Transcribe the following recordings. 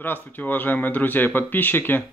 Здравствуйте, уважаемые друзья и подписчики.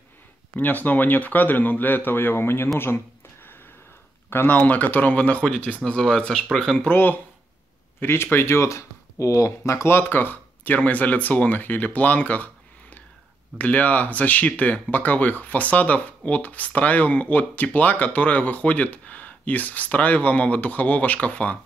Меня снова нет в кадре, но для этого я вам и не нужен. Канал, на котором вы находитесь, называется Шпрехен Про. Речь пойдет о накладках термоизоляционных или планках для защиты боковых фасадов от, встраиваем, от тепла, которое выходит из встраиваемого духового шкафа.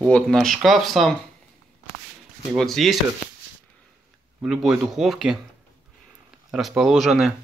Вот наш шкаф сам. И вот здесь вот в любой духовке расположены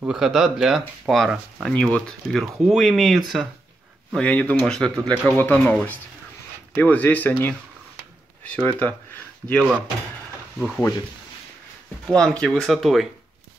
выхода для пара. Они вот вверху имеются. Но я не думаю, что это для кого-то новость. И вот здесь они, все это дело выходит. Планки высотой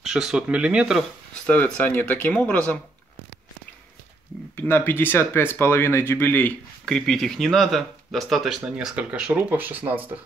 600 миллиметров. Ставятся они таким образом. На 55,5 дюбелей крепить их не надо. Достаточно несколько шурупов 16 -х.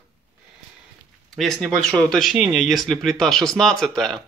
Есть небольшое уточнение. Если плита 16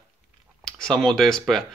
само ДСП,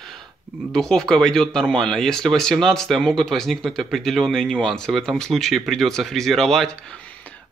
духовка войдет нормально. Если 18 могут возникнуть определенные нюансы. В этом случае придется фрезеровать,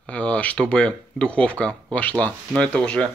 э, чтобы духовка вошла. Но это уже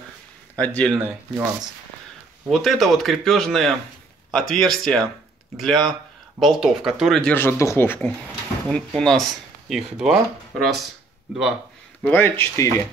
отдельный нюанс. Вот это вот крепежные отверстия для болтов, которые держат духовку. У, нас их два. Раз, два. Бывает четыре.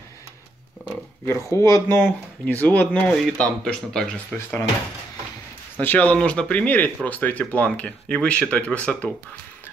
Вверху одно, внизу одно и там точно так же с той стороны. Сначала нужно примерить просто эти планки и высчитать высоту.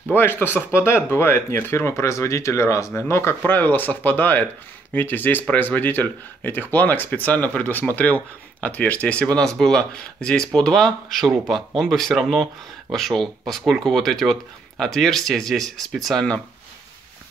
Бывает, что совпадает, бывает нет. Фирмы-производители разные. Но, как правило, совпадает. Видите, здесь производитель этих планок специально предусмотрел отверстие. Если бы у нас было здесь по два шурупа, он бы все равно вошел, поскольку вот эти вот отверстия здесь специально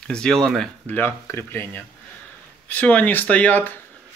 сделаны для крепления. Все они стоят.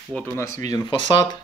Вот у нас виден фасад.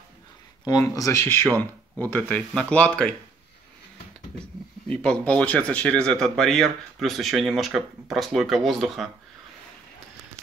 Он защищен вот этой накладкой. И получается через этот барьер, плюс еще немножко прослойка воздуха,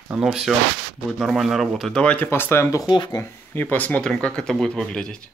оно все будет нормально работать. Давайте поставим духовку и посмотрим, как это будет выглядеть.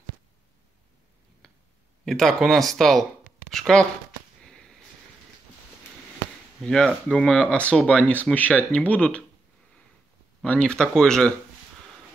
Итак, у нас стал шкаф. Я думаю, особо они смущать не будут. Они в такой же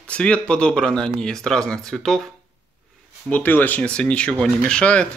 цвет подобраны, они есть разных цветов. Бутылочнице ничего не мешает.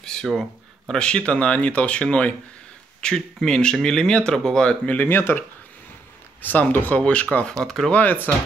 Все рассчитано они толщиной чуть меньше миллиметра, бывает миллиметр. Сам духовой шкаф открывается,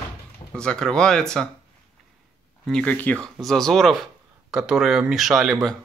закрывается. Никаких зазоров, которые мешали бы.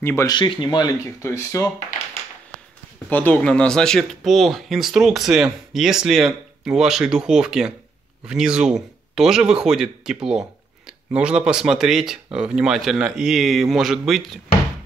Ни больших, ни маленьких. То есть все подогнано. Значит, по инструкции, если у вашей духовки внизу тоже выходит тепло, нужно посмотреть э, внимательно. И, может быть,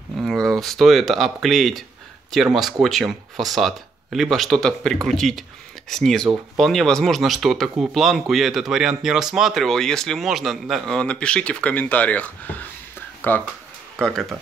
э, стоит обклеить термоскотчем фасад, либо что-то прикрутить снизу. Вполне возможно, что такую планку я этот вариант не рассматривал. Если можно, э, напишите в комментариях, как, как это.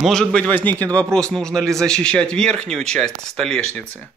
Может быть возникнет вопрос, нужно ли защищать верхнюю часть столешницы.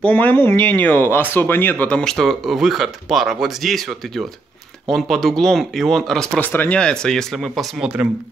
По моему мнению, особо нет, потому что выход пара вот здесь вот идет. Он под углом и он распространяется, если мы посмотрим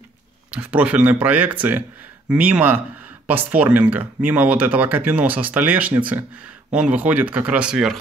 в профильной проекции, мимо постформинга, мимо вот этого капиноса столешницы, он выходит как раз вверх.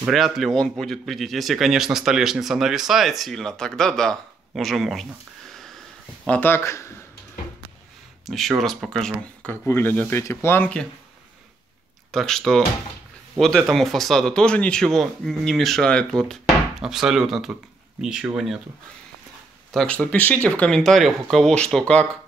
Вряд ли он будет прийти. Если, конечно, столешница нависает сильно, тогда да, уже можно. А так, еще раз покажу, как выглядят эти планки. Так что вот этому фасаду тоже ничего не мешает. Вот абсолютно тут ничего нету. Так что пишите в комментариях, у кого что как.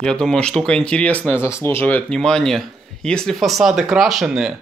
Я думаю, штука интересная, заслуживает внимания. Если фасады крашеные,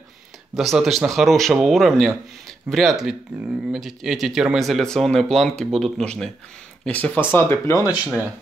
достаточно хорошего уровня, вряд ли эти термоизоляционные планки будут нужны. Если фасады пленочные,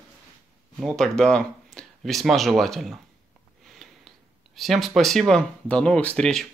ну тогда весьма желательно. Всем спасибо, до новых встреч!